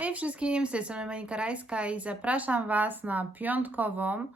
Hej wszystkim, z tej strony Monika Rajska i zapraszam Was na piątkową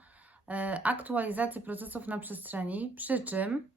e, aktualizację procesów na przestrzeni. Przy czym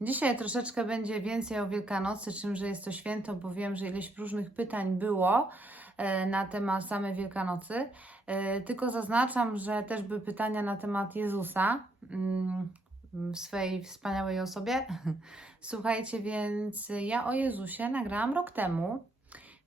dzisiaj troszeczkę będzie więcej o Wielkanocy, czym że jest to święto, bo wiem, że ileś różnych pytań było e, na temat samej Wielkanocy. E, tylko zaznaczam, że też były pytania na temat Jezusa mm, w swojej wspaniałej osobie. Słuchajcie, więc ja o Jezusie nagrałam rok temu.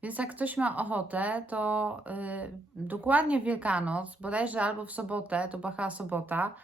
Więc jak ktoś ma ochotę, to y, dokładnie Wielkanoc, bodajże albo w sobotę, to była chyba sobota,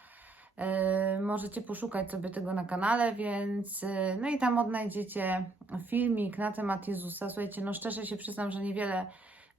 y, możecie poszukać sobie tego na kanale, więc y, no i tam odnajdziecie filmik na temat Jezusa. Słuchajcie, no szczerze się przyznam, że niewiele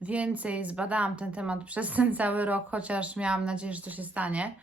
więcej zbadałam ten temat przez ten cały rok, chociaż miałam nadzieję, że to się stanie.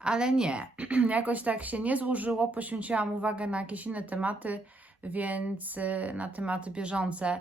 Ale nie, jakoś tak się nie złożyło. Poświęciłam uwagę na jakieś inne tematy, więc na tematy bieżące.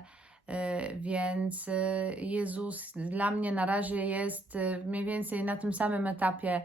Y, Więc y, Jezus dla mnie na razie jest y, mniej więcej na tym samym etapie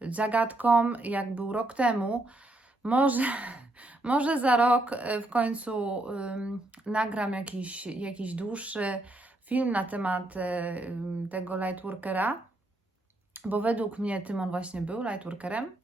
zagadką, jak był rok temu. Może, może za rok w końcu nagram jakiś, jakiś dłuższy film na temat tego Lightworkera, bo według mnie tym on właśnie był Lightworkerem.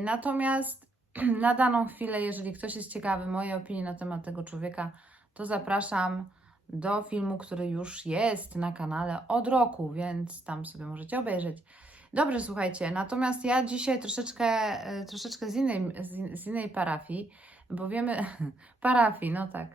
Natomiast na daną chwilę, jeżeli ktoś jest ciekawy mojej opinii na temat tego człowieka, to zapraszam do filmu, który już jest na kanale od roku, więc tam sobie możecie obejrzeć. Dobrze, słuchajcie, natomiast ja dzisiaj troszeczkę, e, troszeczkę z, innej, z, innej parafii, bo wiemy, parafii, no tak,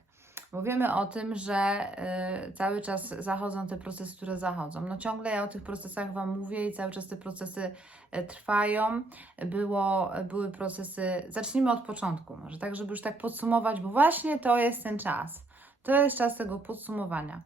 bo wiemy o tym, że e, cały czas zachodzą te procesy, które zachodzą. No ciągle ja o tych procesach Wam mówię i cały czas te procesy e, trwają. Było, były procesy, zacznijmy od początku może, tak, żeby już tak podsumować, bo właśnie to jest ten czas. To jest czas tego podsumowania.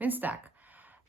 Więc tak,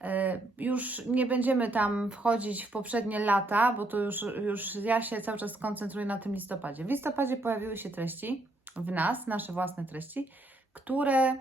e, już nie będziemy tam wchodzić w poprzednie lata, bo to już, już ja się cały czas skoncentruję na tym listopadzie. W listopadzie pojawiły się treści w nas, nasze własne treści, które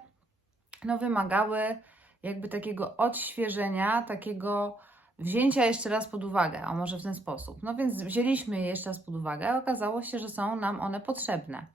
no, wymagały jakby takiego odświeżenia, takiego wzięcia jeszcze raz pod uwagę, a może w ten sposób. No więc wzięliśmy je jeszcze raz pod uwagę, a okazało się, że są nam one potrzebne.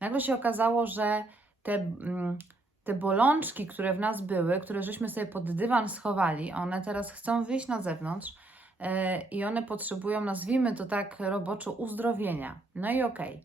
Nagle się okazało, że te. Mm, te bolączki, które w nas były, które żeśmy sobie pod dywan schowali, one teraz chcą wyjść na zewnątrz e, i one potrzebują, nazwijmy to tak roboczo, uzdrowienia. No i okej.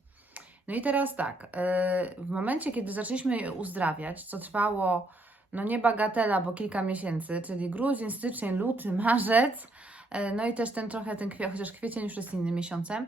No i teraz tak, e, w momencie, kiedy zaczęliśmy je uzdrawiać, co trwało, no nie bagatela, bo kilka miesięcy, czyli grudzień, styczeń, luty, marzec, e, no i też ten trochę ten chociaż kwiecień już jest innym miesiącem,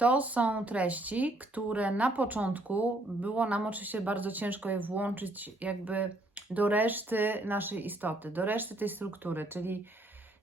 to są treści, które na początku było nam oczywiście bardzo ciężko je włączyć jakby do reszty naszej istoty, do reszty tej struktury, czyli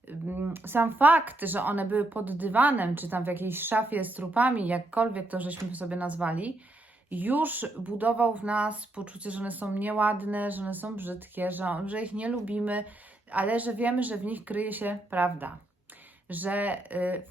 mm, sam fakt, że one były pod dywanem, czy tam w jakiejś szafie z trupami, jakkolwiek to żeśmy sobie nazwali, już budował w nas poczucie, że one są nieładne, że one są brzydkie, że, że ich nie lubimy, ale że wiemy, że w nich kryje się prawda że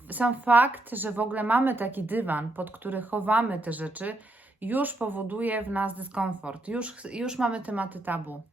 y, sam fakt, że w ogóle mamy taki dywan, pod który chowamy te rzeczy, już powoduje w nas dyskomfort. Już, już mamy tematy tabu.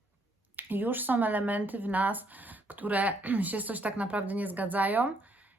Już są elementy w nas, które się coś tak naprawdę nie zgadzają.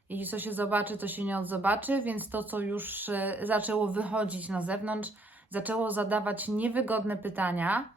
I co się zobaczy, to się nie odzobaczy, więc to, co już y, zaczęło wychodzić na zewnątrz, zaczęło zadawać niewygodne pytania,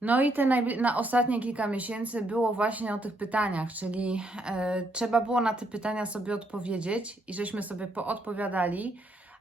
no i te na ostatnie kilka miesięcy było właśnie o tych pytaniach, czyli e, trzeba było na te pytania sobie odpowiedzieć i żeśmy sobie poodpowiadali,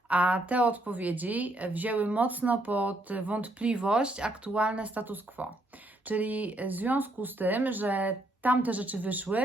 a te odpowiedzi wzięły mocno pod wątpliwość aktualne status quo. Czyli w związku z tym, że tamte rzeczy wyszły,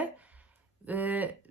y,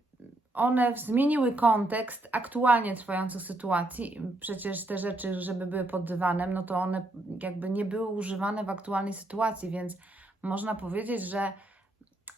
one zmieniły kontekst aktualnie trwających sytuacji. Przecież te rzeczy, żeby były pod dywanem, no to one jakby nie były używane w aktualnej sytuacji, więc można powiedzieć, że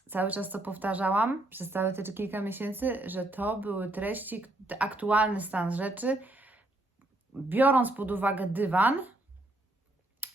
cały czas to powtarzałam przez całe te kilka miesięcy, że to były treści, aktualny stan rzeczy, biorąc pod uwagę dywan,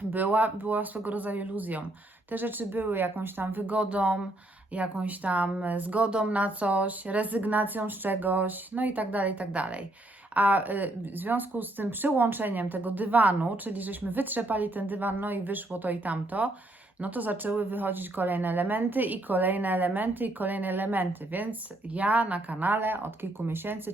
była, była swego rodzaju iluzją. Te rzeczy były jakąś tam wygodą, jakąś tam zgodą na coś, rezygnacją z czegoś, no i tak dalej, i tak dalej. A y, w związku z tym przyłączeniem tego dywanu, czyli żeśmy wytrzepali ten dywan, no i wyszło to i tamto, no to zaczęły wychodzić kolejne elementy i kolejne elementy i kolejne elementy, więc ja na kanale od kilku miesięcy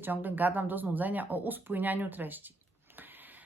ciągle gadam do znudzenia o uspójnianiu treści.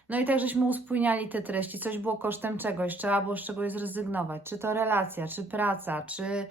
No i tak żeśmy uspójniali te treści, coś było kosztem czegoś, trzeba było z czegoś zrezygnować, czy to relacja, czy praca, czy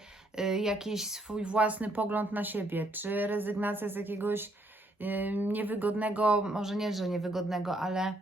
jakiś swój własny pogląd na siebie, czy rezygnacja z jakiegoś y, niewygodnego, może nie, że niewygodnego, ale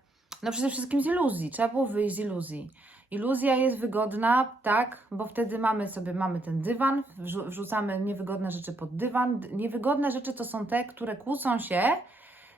no przede wszystkim z iluzji, trzeba było wyjść z iluzji. Iluzja jest wygodna, tak, bo wtedy mamy sobie, mamy ten dywan, wrzu- wrzucamy niewygodne rzeczy pod dywan. Niewygodne rzeczy to są te, które kłócą się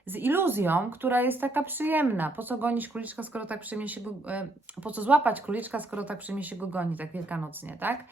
z iluzją, która jest taka przyjemna. Po co gonić króliczka, skoro tak przyjemnie się go, e, po co złapać króliczka, skoro tak przyjemnie się go goni, tak wielkanocnie, tak?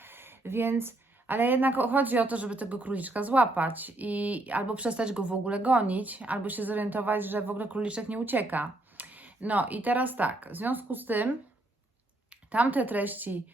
Więc, ale jednak chodzi o to, żeby tego króliczka złapać i albo przestać go w ogóle gonić, albo się zorientować, że w ogóle króliczek nie ucieka. No i teraz tak, w związku z tym tamte treści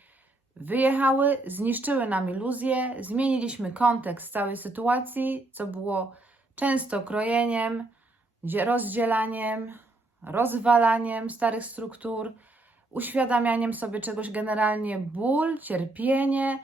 wyjechały, zniszczyły nam iluzję, zmieniliśmy kontekst całej sytuacji, co było często krojeniem, rozdzielaniem, rozwalaniem starych struktur, uświadamianiem sobie czegoś generalnie ból, cierpienie,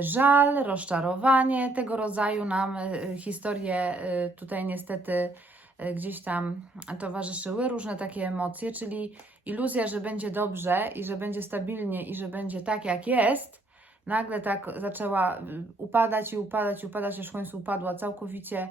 żal, rozczarowanie. Tego rodzaju nam e, historie e, tutaj niestety e, gdzieś tam towarzyszyły, różne takie emocje, czyli iluzja, że będzie dobrze i że będzie stabilnie i że będzie tak jak jest, nagle tak zaczęła y, upadać i upadać upadać, aż w końcu upadła całkowicie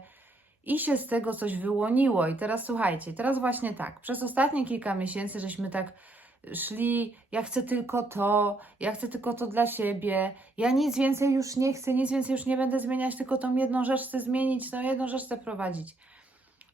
i się z tego coś wyłoniło. I teraz słuchajcie, teraz właśnie tak, przez ostatnie kilka miesięcy żeśmy tak szli, ja chcę tylko to, ja chcę tylko to dla siebie, ja nic więcej już nie chcę, nic więcej już nie będę zmieniać, tylko tą jedną rzecz chcę zmienić, tą jedną rzecz chcę prowadzić.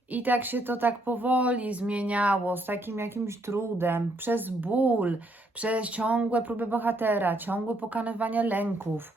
I tak się to tak powoli zmieniało, z takim jakimś trudem, przez ból, przez ciągłe próby bohatera, ciągłe pokonywanie lęków.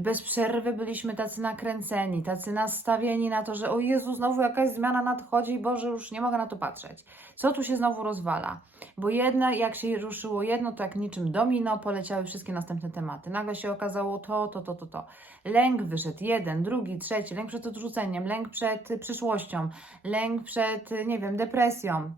Bez przerwy byliśmy tacy nakręceni, tacy nastawieni na to, że o Jezu, znowu jakaś zmiana nadchodzi i Boże, już nie mogę na to patrzeć. Co tu się znowu rozwala? Bo jedno, jak się ruszyło jedno, to jak niczym domino poleciały wszystkie następne tematy. Nagle się okazało to, to, to, to, to. Lęk wyszedł, jeden, drugi, trzeci, lęk przed odrzuceniem, lęk przed przyszłością, lęk przed, nie wiem, depresją,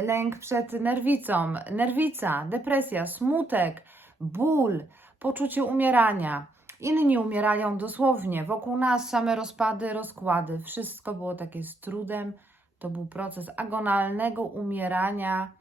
y, lęk przed nerwicą, nerwica, depresja, smutek, ból, poczucie umierania. Inni umierają dosłownie, wokół nas same rozpady, rozkłady. Wszystko było takie z trudem. To był proces agonalnego umierania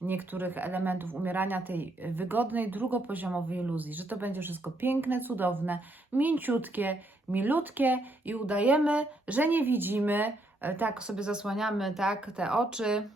niektórych elementów umierania tej wygodnej, drugopoziomowej iluzji, że to będzie wszystko piękne, cudowne, mięciutkie, milutkie i udajemy, że nie widzimy, tak sobie zasłaniamy tak te oczy,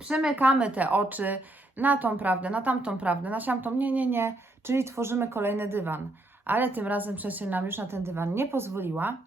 przymykamy te oczy na tą prawdę, na tamtą prawdę, na tamtą, nie, nie, nie, czyli tworzymy kolejny dywan. Ale tym razem przestrzeń nam już na ten dywan nie pozwoliła.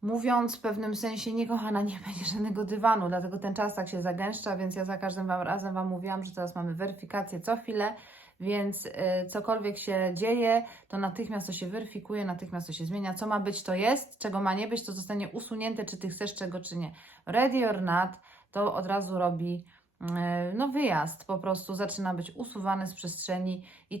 Mówiąc w pewnym sensie, nie kochana, nie będzie żadnego dywanu, dlatego ten czas tak się zagęszcza, więc ja za każdym wam, razem Wam mówiłam, że teraz mamy weryfikację co chwilę, więc y, cokolwiek się dzieje, to natychmiast to się weryfikuje, natychmiast to się zmienia. Co ma być, to jest, czego ma nie być, to zostanie usunięte, czy Ty chcesz czego, czy nie. Ready or not, to od razu robi y, no wyjazd, po prostu zaczyna być usuwany z przestrzeni i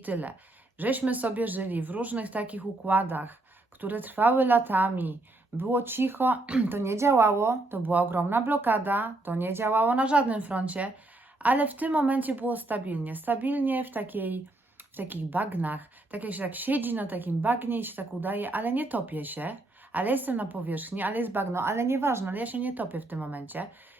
tyle. Żeśmy sobie żyli w różnych takich układach, które trwały latami, było cicho, to nie działało, to była ogromna blokada, to nie działało na żadnym froncie, ale w tym momencie było stabilnie. Stabilnie w takiej, w takich bagnach, tak jak się tak siedzi na takim bagnie i się tak udaje, ale nie topię się, ale jestem na powierzchni, ale jest bagno, ale nieważne, ale ja się nie topię w tym momencie.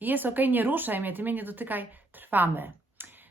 I jest ok, nie ruszaj mnie, ty mnie nie dotykaj, trwamy.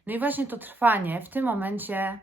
No i właśnie to trwanie w tym momencie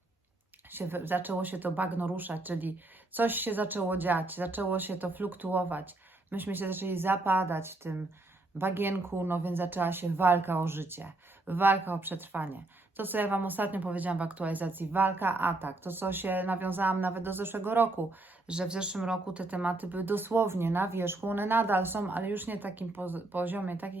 się, zaczęło się to bagno ruszać, czyli coś się zaczęło dziać, zaczęło się to fluktuować. Myśmy się zaczęli zapadać w tym bagienku, no więc zaczęła się walka o życie, walka o przetrwanie. To, co ja Wam ostatnio powiedziałam w aktualizacji, walka, atak, to, co się nawiązałam nawet do zeszłego roku, że w zeszłym roku te tematy były dosłownie na wierzchu, one nadal są, ale już nie takim poz- poziomie, takiej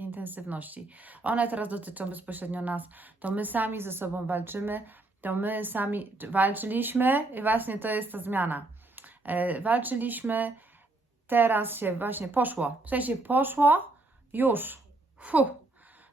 intensywności. One teraz dotyczą bezpośrednio nas, to my sami ze sobą walczymy, to my sami walczyliśmy i właśnie to jest ta zmiana. E, walczyliśmy, teraz się właśnie poszło. W sensie poszło, już. Fuh.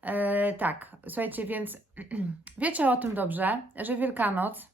E, tak, słuchajcie, więc wiecie o tym dobrze, że Wielkanoc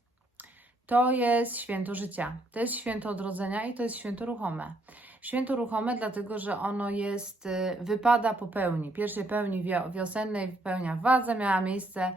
to jest święto życia, to jest święto odrodzenia i to jest święto ruchome. Święto ruchome, dlatego że ono jest, y, wypada po pełni. Pierwszej pełni wio- wiosennej, pełnia wadze miała miejsce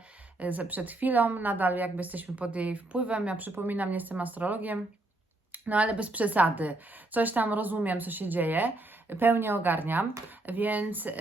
przed chwilą, nadal jakby jesteśmy pod jej wpływem. Ja przypominam, nie jestem astrologiem, no ale bez przesady. Coś tam rozumiem, co się dzieje. pełnię ogarniam, więc, y,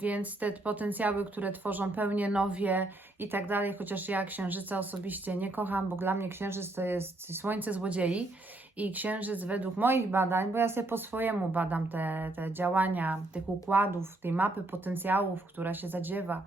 więc te potencjały, które tworzą pełnię nowie i tak dalej, chociaż ja księżyca osobiście nie kocham, bo dla mnie księżyc to jest słońce złodziei i księżyc według moich badań, bo ja sobie po swojemu badam te, te działania tych układów, tej mapy potencjałów, która się zadziewa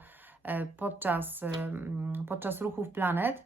podczas, em, podczas ruchów planet.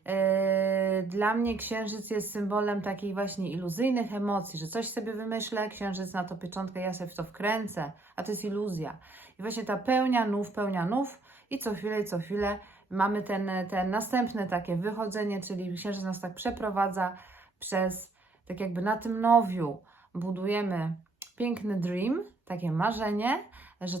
E, Dla mnie księżyc jest symbolem takich właśnie iluzyjnych emocji, że coś sobie wymyślę, księżyc na to pieczątkę, ja sobie w to wkręcę, a to jest iluzja. I właśnie ta pełnia nów, pełnia nów i co chwilę, i co chwilę mamy ten, ten następne takie wychodzenie, czyli księżyc nas tak przeprowadza przez, tak jakby na tym nowiu budujemy piękny dream, takie marzenie, że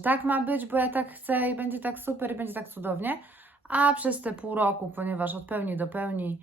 tak ma być, bo ja tak chcę i będzie tak super i będzie tak cudownie, a przez te pół roku, ponieważ od pełni do pełni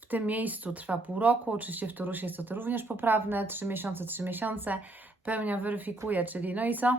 w tym miejscu trwa pół roku, oczywiście w Torusie jest to również poprawne, trzy miesiące, trzy miesiące, pełnia weryfikuje, czyli no i co?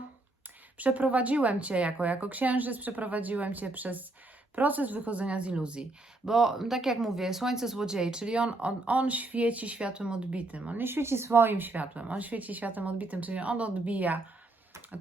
Przeprowadziłem Cię jako, jako księżyc, przeprowadziłem Cię przez proces wychodzenia z iluzji, bo tak jak mówię, słońce złodziei, czyli on, on, on świeci światłem odbitym, on nie świeci swoim światłem, on świeci światłem odbitym, czyli on odbija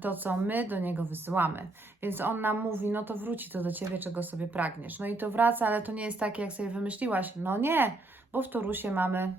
to, co my do niego wysyłamy. Więc on nam mówi, no to wróci to do ciebie, czego sobie pragniesz. No i to wraca, ale to nie jest takie, jak sobie wymyśliłaś. No nie, bo w Torusie mamy,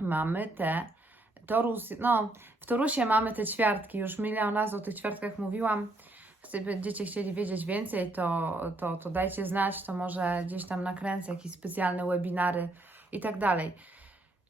mamy te, Torus, no w Torusie mamy te ćwiartki, już milion razy o tych ćwiartkach mówiłam. Gdy będziecie chcieli wiedzieć więcej, to, to, to dajcie znać, to może gdzieś tam nakręcę jakieś specjalne webinary i tak dalej.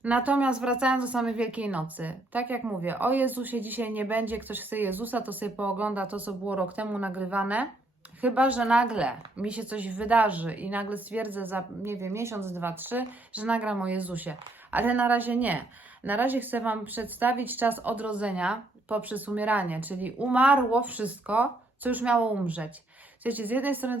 Natomiast wracając do samej Wielkiej Nocy, tak jak mówię, o Jezusie dzisiaj nie będzie, ktoś chce Jezusa, to sobie poogląda to, co było rok temu nagrywane, chyba, że nagle mi się coś wydarzy i nagle stwierdzę za, nie wiem, miesiąc, dwa, trzy, że nagram o Jezusie, ale na razie nie. Na razie chcę Wam przedstawić czas odrodzenia poprzez umieranie, czyli umarło wszystko, co już miało umrzeć. Słuchajcie, z jednej strony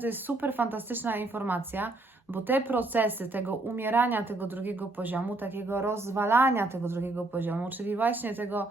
to jest super fantastyczna informacja, bo te procesy tego umierania tego drugiego poziomu, takiego rozwalania tego drugiego poziomu, czyli właśnie tego,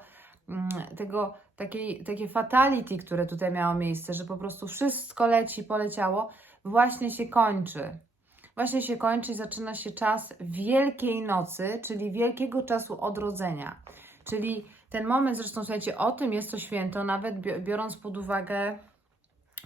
mm, tego takiej, takie fatality, które tutaj miało miejsce, że po prostu wszystko leci, poleciało, właśnie się kończy. Właśnie się kończy i zaczyna się czas Wielkiej Nocy, czyli wielkiego czasu odrodzenia. Czyli ten moment, zresztą słuchajcie, o tym jest to święto, nawet bi- biorąc pod uwagę,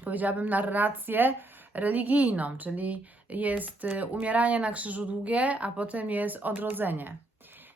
powiedziałabym, narrację religijną, czyli jest y, umieranie na krzyżu długie, a potem jest odrodzenie.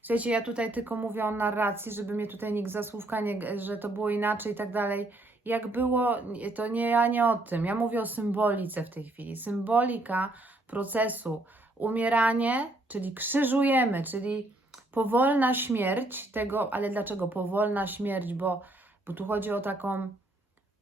Słuchajcie, ja tutaj tylko mówię o narracji, żeby mnie tutaj nikt za słówka, nie, że to było inaczej i tak dalej. Jak było, to nie ja nie o tym. Ja mówię o symbolice w tej chwili. Symbolika procesu. Umieranie, czyli krzyżujemy, czyli powolna śmierć tego, ale dlaczego powolna śmierć? Bo, bo tu chodzi o taką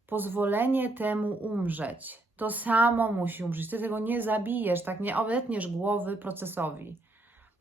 pozwolenie temu umrzeć. To samo musi umrzeć. Ty tego nie zabijesz, tak nie obetniesz głowy procesowi.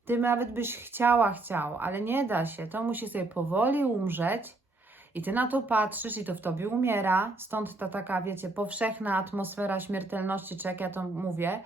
Ty nawet byś chciała, chciał, ale nie da się. To musi sobie powoli umrzeć i ty na to patrzysz i to w tobie umiera. Stąd ta taka, wiecie, powszechna atmosfera śmiertelności, czy jak ja to mówię,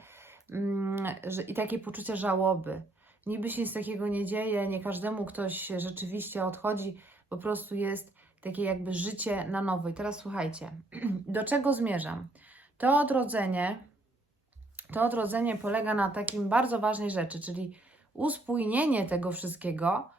mm, i takie poczucie żałoby. Niby się nic takiego nie dzieje, nie każdemu ktoś rzeczywiście odchodzi, po prostu jest takie jakby życie na nowo. I teraz słuchajcie, do czego zmierzam? To odrodzenie, to odrodzenie polega na takim bardzo ważnej rzeczy, czyli uspójnienie tego wszystkiego.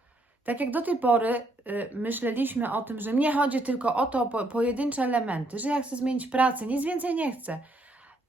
Tak jak do tej pory y, myśleliśmy o tym, że mnie chodzi tylko o to po, pojedyncze elementy, że ja chcę zmienić pracę, nic więcej nie chcę.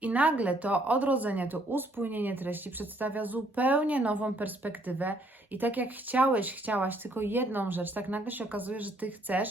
I nagle to odrodzenie, to uspójnienie treści przedstawia zupełnie nową perspektywę. I tak jak chciałeś, chciałaś tylko jedną rzecz, tak nagle się okazuje, że ty chcesz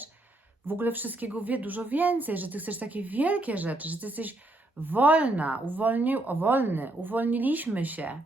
w ogóle wszystkiego wie dużo więcej, że ty chcesz takie wielkie rzeczy, że ty jesteś wolna, uwolnił, o wolny, uwolniliśmy się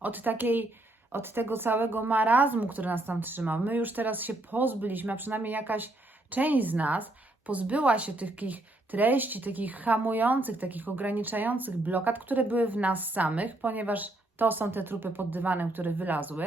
od takiej, od tego całego marazmu, który nas tam trzymał. My już teraz się pozbyliśmy, a przynajmniej jakaś część z nas pozbyła się tych takich treści, takich hamujących, takich ograniczających blokad, które były w nas samych, ponieważ to są te trupy pod dywanem, które wylazły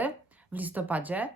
w listopadzie.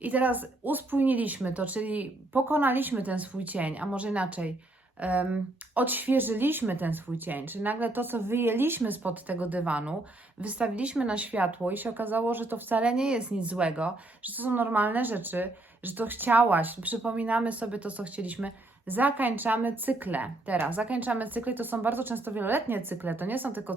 I teraz uspójniliśmy to, czyli pokonaliśmy ten swój cień, a może inaczej, um, odświeżyliśmy ten swój cień, czyli nagle to, co wyjęliśmy spod tego dywanu, wystawiliśmy na światło i się okazało, że to wcale nie jest nic złego, że to są normalne rzeczy, że to chciałaś, przypominamy sobie to, co chcieliśmy. Zakańczamy cykle. Teraz zakańczamy cykle, to są bardzo często wieloletnie cykle, to nie są tylko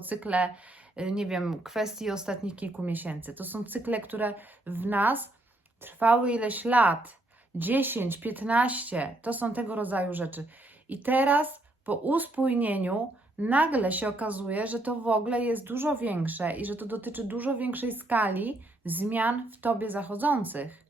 cykle, y, nie wiem, kwestii ostatnich kilku miesięcy. To są cykle, które w nas trwały ileś lat. 10, 15. To są tego rodzaju rzeczy. I teraz po uspójnieniu nagle się okazuje, że to w ogóle jest dużo większe i że to dotyczy dużo większej skali zmian w tobie zachodzących.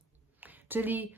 Czyli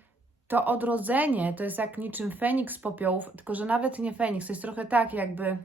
to odrodzenie to jest jak niczym Feniks popiołów, tylko że nawet nie Feniks, to jest trochę tak, jakby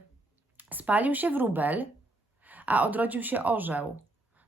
spalił się wróbel, a odrodził się orzeł.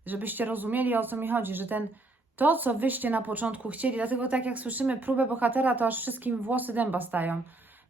Żebyście rozumieli o co mi chodzi, że ten to, co wyście na początku chcieli, dlatego tak jak słyszymy próbę bohatera, to aż wszystkim włosy dęba stają,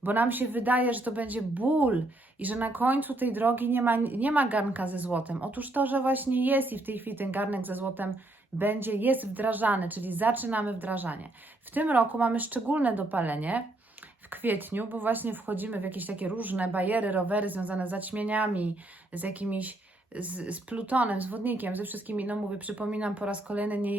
bo nam się wydaje, że to będzie ból i że na końcu tej drogi nie ma, nie ma garnka ze złotem. Otóż to, że właśnie jest i w tej chwili ten garnek ze złotem będzie, jest wdrażany, czyli zaczynamy wdrażanie. W tym roku mamy szczególne dopalenie w kwietniu, bo właśnie wchodzimy w jakieś takie różne bariery, rowery związane z zaćmieniami, z jakimiś z, z Plutonem, z wodnikiem, ze wszystkimi, no mówię, przypominam po raz kolejny, nie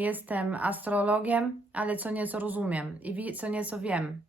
jestem astrologiem, ale co nieco rozumiem i co nieco wiem.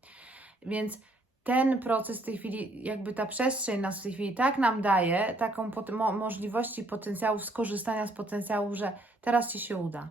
Więc ten proces w tej chwili, jakby ta przestrzeń nas w tej chwili tak nam daje, taką pot- mo- możliwości potencjału, skorzystania z potencjału, że teraz Ci się uda.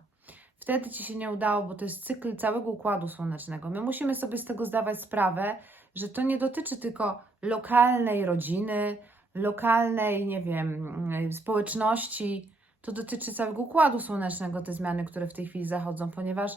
Wtedy Ci się nie udało, bo to jest cykl całego układu słonecznego. My musimy sobie z tego zdawać sprawę, że to nie dotyczy tylko lokalnej rodziny, lokalnej, nie wiem, społeczności. To dotyczy całego układu słonecznego, te zmiany, które w tej chwili zachodzą, ponieważ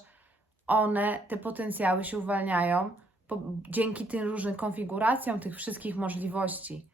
one, te potencjały się uwalniają po, dzięki tym różnym konfiguracjom tych wszystkich możliwości.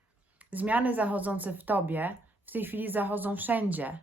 Zmiany zachodzące w tobie w tej chwili zachodzą wszędzie.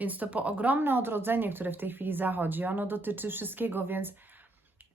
Więc to po ogromne odrodzenie, które w tej chwili zachodzi, ono dotyczy wszystkiego, więc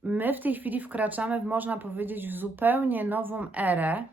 my w tej chwili wkraczamy, można powiedzieć, w zupełnie nową erę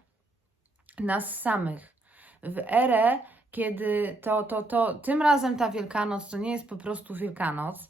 nas samych. W erę, kiedy to, to, to, tym razem ta Wielkanoc to nie jest po prostu Wielkanoc,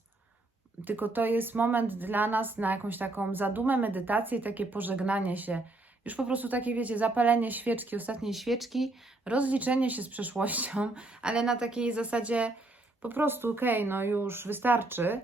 tylko to jest moment dla nas na jakąś taką zadumę, medytację i takie pożegnanie się. Już po prostu takie, wiecie, zapalenie świeczki, ostatniej świeczki, rozliczenie się z przeszłością, ale na takiej zasadzie po prostu, okej, no już wystarczy,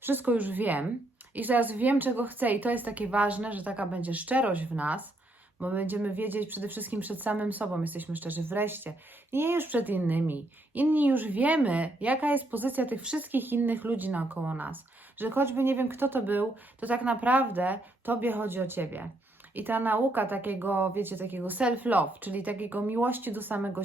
wszystko już wiem i teraz wiem, czego chcę i to jest takie ważne, że taka będzie szczerość w nas, bo będziemy wiedzieć przede wszystkim przed samym sobą, jesteśmy szczerzy wreszcie, nie już przed innymi. Inni już wiemy, jaka jest pozycja tych wszystkich innych ludzi naokoło nas, że choćby nie wiem, kto to był, to tak naprawdę Tobie chodzi o Ciebie. I ta nauka takiego, wiecie, takiego self-love, czyli takiego miłości do samego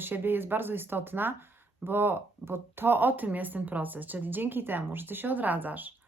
siebie jest bardzo istotna, bo, bo to o tym jest ten proces, czyli dzięki temu, że Ty się odradzasz,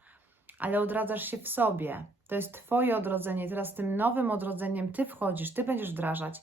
ale odradzasz się w sobie. To jest Twoje odrodzenie. Teraz tym nowym odrodzeniem Ty wchodzisz, Ty będziesz wdrażać.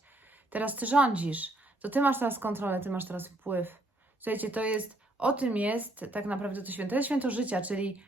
Teraz Ty rządzisz. To Ty masz teraz kontrolę, Ty masz teraz wpływ. Słuchajcie, to jest, o tym jest tak naprawdę to święto. To jest święto życia, czyli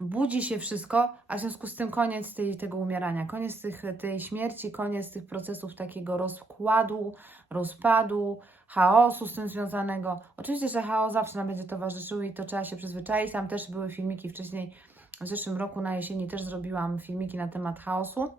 budzi się wszystko, a w związku z tym koniec tej, tego umierania, koniec tych, tej śmierci, koniec tych procesów takiego rozkładu, rozpadu, chaosu z tym związanego. Oczywiście, że chaos zawsze nam będzie towarzyszył i to trzeba się przyzwyczaić. Tam też były filmiki wcześniej, w zeszłym roku na jesieni też zrobiłam filmiki na temat chaosu,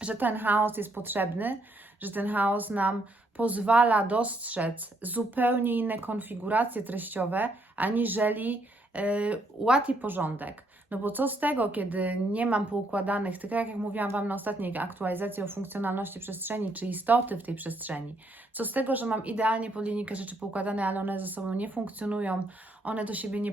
że ten chaos jest potrzebny, że ten chaos nam pozwala dostrzec zupełnie inne konfiguracje treściowe, aniżeli yy, ład i porządek. No bo co z tego, kiedy nie mam poukładanych, tylko jak, mówiłam Wam na ostatniej aktualizacji o funkcjonalności przestrzeni, czy istoty w tej przestrzeni, co z tego, że mam idealnie pod linijkę rzeczy poukładane, ale one ze sobą nie funkcjonują, one do siebie nie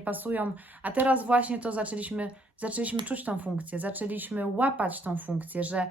pasują, a teraz właśnie to zaczęliśmy, zaczęliśmy czuć tą funkcję, zaczęliśmy łapać tą funkcję, że,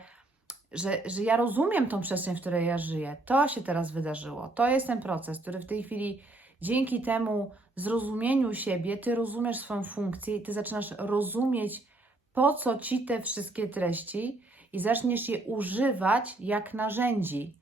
że, że ja rozumiem tą przestrzeń, w której ja żyję. To się teraz wydarzyło. To jest ten proces, który w tej chwili dzięki temu zrozumieniu siebie, ty rozumiesz swoją funkcję i ty zaczynasz rozumieć, po co ci te wszystkie treści i zaczniesz je używać jak narzędzi.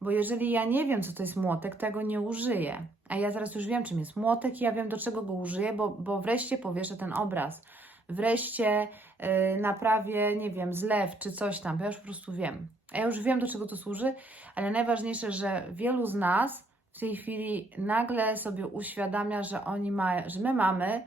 Bo jeżeli ja nie wiem, co to jest młotek, tego nie użyję. A ja teraz już wiem, czym jest młotek i ja wiem, do czego go użyję, bo, bo wreszcie powieszę ten obraz. Wreszcie yy, naprawię, nie wiem, zlew czy coś tam, bo ja już po prostu wiem. A ja już wiem, do czego to służy, ale najważniejsze, że wielu z nas w tej chwili nagle sobie uświadamia, że oni mają, że my mamy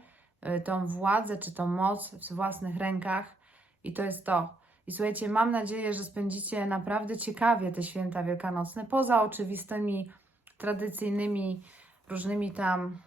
y, tą władzę czy tą moc w własnych rękach i to jest to. I słuchajcie, mam nadzieję, że spędzicie naprawdę ciekawie te święta wielkanocne, poza oczywistymi, tradycyjnymi, różnymi tam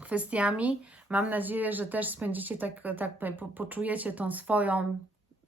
kwestiami. Mam nadzieję, że też spędzicie tak, tak po, poczujecie tą swoją,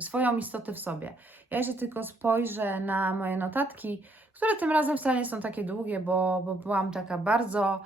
swoją istotę w sobie. Ja jeszcze tylko spojrzę na moje notatki, które tym razem wcale nie są takie długie, bo, bo byłam taka bardzo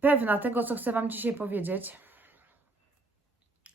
pewna tego, co chcę Wam dzisiaj powiedzieć.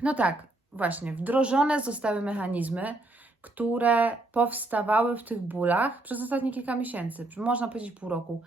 No tak, właśnie wdrożone zostały mechanizmy, które powstawały w tych bólach przez ostatnie kilka miesięcy, można powiedzieć pół roku.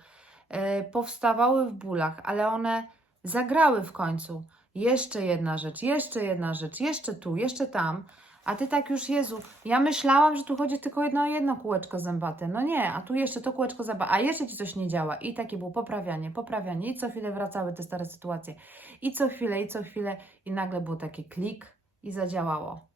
e, powstawały w bólach, ale one zagrały w końcu. Jeszcze jedna rzecz, jeszcze jedna rzecz, jeszcze tu, jeszcze tam. A ty tak już, Jezu, ja myślałam, że tu chodzi tylko jedno, jedno kółeczko zębate. No nie, a tu jeszcze to kółeczko zębate, a jeszcze ci coś nie działa. I takie było poprawianie, poprawianie. I co chwilę wracały te stare sytuacje. I co chwilę, i co chwilę. I nagle był taki klik i zadziałało.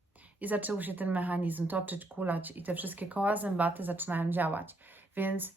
I zaczął się ten mechanizm toczyć, kulać i te wszystkie koła zębate zaczynają działać. Więc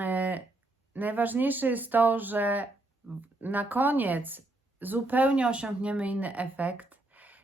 e, najważniejsze jest to, że na koniec zupełnie osiągniemy inny efekt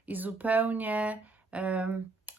i zupełnie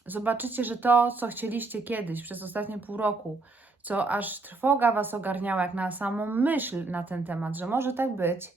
zobaczycie, że to, co chcieliście kiedyś przez ostatnie pół roku, co aż trwoga Was ogarniała, jak na samą myśl na ten temat, że może tak być,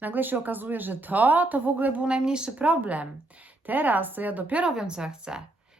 nagle się okazuje, że to, to w ogóle był najmniejszy problem. Teraz to ja dopiero wiem, co ja chcę.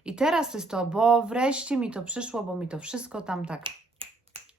I teraz jest to, bo wreszcie mi to przyszło, bo mi to wszystko tam tak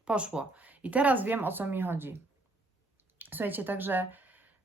poszło. I teraz wiem, o co mi chodzi. Słuchajcie, także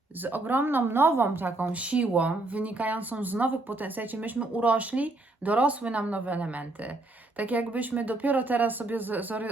z ogromną nową taką siłą, wynikającą z nowych potencjałów, myśmy urośli, dorosły nam nowe elementy. Tak jakbyśmy dopiero teraz sobie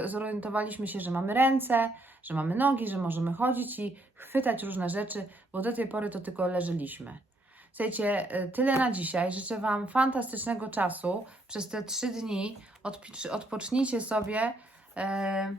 zorientowaliśmy się, że mamy ręce, że mamy nogi, że możemy chodzić i chwytać różne rzeczy, bo do tej pory to tylko leżeliśmy. Słuchajcie, y, tyle na dzisiaj. Życzę Wam fantastycznego czasu. Przez te trzy dni odpocznijcie sobie. e,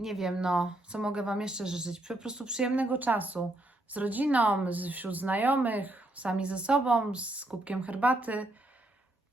nie wiem, no, co mogę Wam jeszcze życzyć? Po prostu przyjemnego czasu z rodziną, z, wśród znajomych, sami ze sobą, z kubkiem herbaty,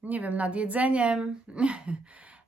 nie wiem, nad jedzeniem.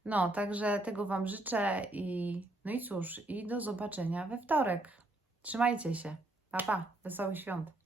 No, także tego Wam życzę i no i cóż, i do zobaczenia we wtorek. Trzymajcie się. Pa, pa. Wesołych świąt.